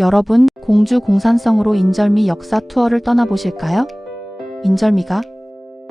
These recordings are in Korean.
여러분, 공주 공산성으로 인절미 역사 투어를 떠나보실까요? 인절미가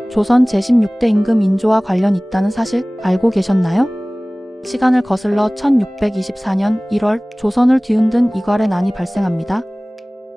조선 제16대 임금 인조와 관련 있다는 사실 알고 계셨나요? 시간을 거슬러 1624년 1월 조선을 뒤흔든 이괄의 난이 발생합니다.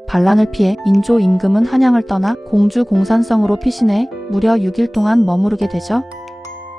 반란을 피해 인조 임금은 한양을 떠나 공주 공산성으로 피신해 무려 6일 동안 머무르게 되죠.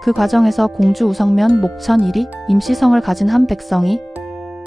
그 과정에서 공주 우성면 목천 일이 임시성을 가진 한 백성이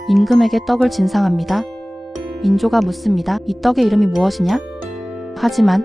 임금에게 떡을 진상합니다. 인조가 묻습니다. 이 떡의 이름이 무엇이냐? 하지만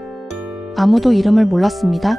아무도 이름을 몰랐습니다.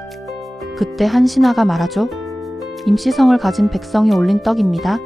그때 한 신하가 말하죠. 임시성을 가진 백성이 올린 떡입니다.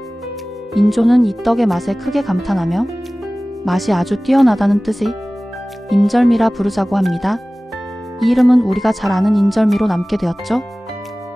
인조는 이 떡의 맛에 크게 감탄하며 맛이 아주 뛰어나다는 뜻의 임절미라 부르자고 합니다. 이 이름은 우리가 잘 아는 인절미로 남게 되었죠.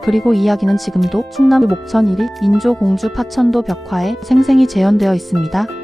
그리고 이야기는 지금도 충남 목천일이 인조 공주 파천도 벽화에 생생히 재현되어 있습니다.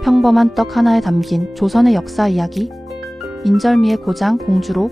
평범한 떡 하나에 담긴 조선의 역사 이야기. 인절미의 고장 공주로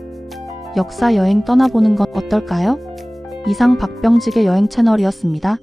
역사 여행 떠나보는 건 어떨까요? 이상 박병직의 여행 채널이었습니다.